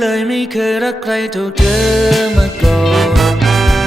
เลยไม่เคยรักใครเท่าเธอมาก่อน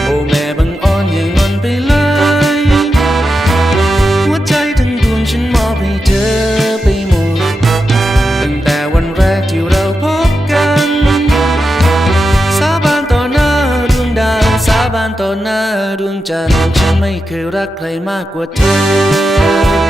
โอ้แม่บังอ่อนอย่างงอนไปเลยหัวใจทั้งดวงฉันมอบให้เธอไปหมดตั้งแต่วันแรกที่เราพบกัน สาบานต่อหน้าดวงดาวสาบานต่อหน้าดวงจันทร์ฉันไม่เคยรักใครมากกว่าเธอ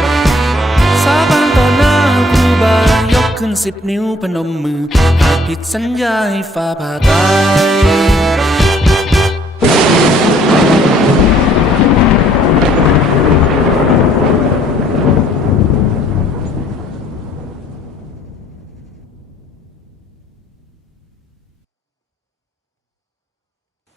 ขึ้นสิบนิ้วพนมมือหากผิดสัญญาให้ฝ่าผ่าตาย